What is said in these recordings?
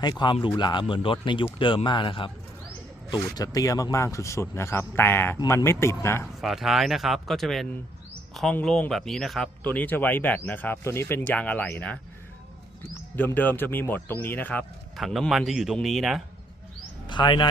ให้ความหรูหราเหมือนรถในยุคเดิมมากนะครับ ตูดจะเตี้ยมากๆสุดๆนะครับ แต่มันไม่ติดนะ ฝาท้ายนะครับก็จะเป็นห้องโล่งแบบนี้นะครับ ตัวนี้จะไว้แบตนะครับ ตัวนี้เป็นยางอะไหล่นะ เดิมๆจะมีหมดตรงนี้นะครับ ถังน้ำมันจะอยู่ตรงนี้นะ ภายใน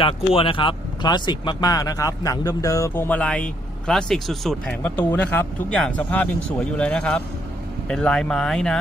จากัวนะครับคลาสสิกมากๆนะครับ หนังเดิมๆพวงมาลัยคลาสสิกสุดๆ แผงประตูนะครับ ทุกอย่างสภาพยังสวยอยู่เลยนะครับ เป็นลายไม้นะ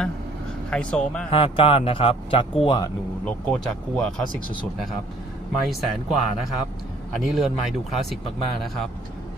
ไฮโซมาก ห้าก้านนะครับจากัวดูโลโก้จากัวคลาสสิกสุดๆนะครับ ไม่แสนกว่านะครับ อันนี้เรือนไม้ดูคลาสสิกมากๆนะครับ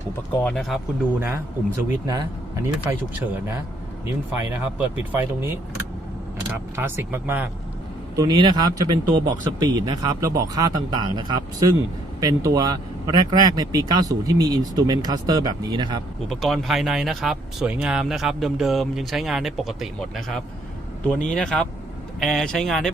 อุปกรณ์นะครับ คุณดูนะ ปุ่มสวิตช์นะ อันนี้เป็นไฟฉุกเฉินนะ นี่เป็นไฟนะครับ เปิดปิดไฟตรงนี้นะครับคลาสสิกมากๆ ตัวนี้นะครับจะเป็นตัวบอกสปีดนะครับ แล้วบอกค่าต่างๆนะครับ ซึ่งเป็นตัวแรก ๆ ในปี 90 ที่มี Instrument Cluster แบบนี้นะครับ อุปกรณ์ภายในนะครับ สวยงามนะครับ เดิม ๆ ยังใช้งานได้ปกติหมดนะครับ ตัวนี้นะครับแอร์ใช้งานได้